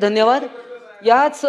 धन्यवाद. याच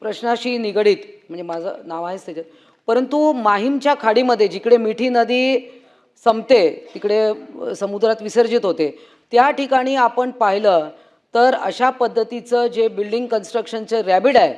प्रश्नाशी निगडीत म्हणजे माझं नाव आहेच त्याच्यात परंतु माहीमच्या खाडीमध्ये जिकडे मिठी नदी संपते तिकडे समुद्रात विसर्जित होते त्या ठिकाणी आपण पाहिलं तर अशा पद्धतीचं जे बिल्डिंग कन्स्ट्रक्शनचे रॅबिड आहे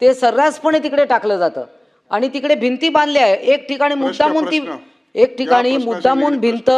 ते सर्रासपणे तिकडे टाकलं जातं. आणि तिकडे भिंती बांधल्या आहे एक ठिकाणी मुद्दामून ती. एक ठिकाणी मुद्दामून भिंत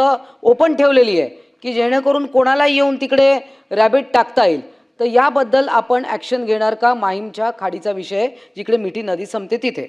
ओपन ठेवलेली आहे की जेणेकरून कोणाला येऊन तिकडे रॅबिट टाकता येईल. तर याबद्दल आपण ॲक्शन घेणार का? माहीमच्या खाडीचा विषय जिकडे मिठी नदी संपते तिथे.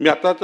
मी आताच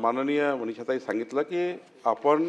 माननीय मनीषाताई सांगितलं की आपण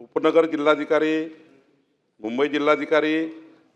उपनगर जिल्हाधिकारी मुंबई जिल्हाधिकारी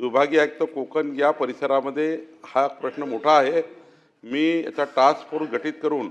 विभागीय आयुक्त कोकण या परिसरामध्ये हा प्रश्न मोठा आहे. मी याचा टास्क फोर्स गठीत करून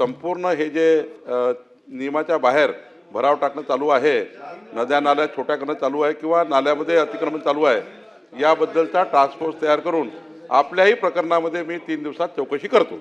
संपूर्ण हे जे नियमाच्या बाहेर भराव टाकणं चालू आहे नद्या नाल्या छोट्या करणं चालू आहे किंवा नाल्यामध्ये अतिक्रमण चालू आहे याबद्दलचा टास्क फोर्स तयार करून आपल्याही प्रकरणामध्ये मी तीन दिवसात चौकशी करतो.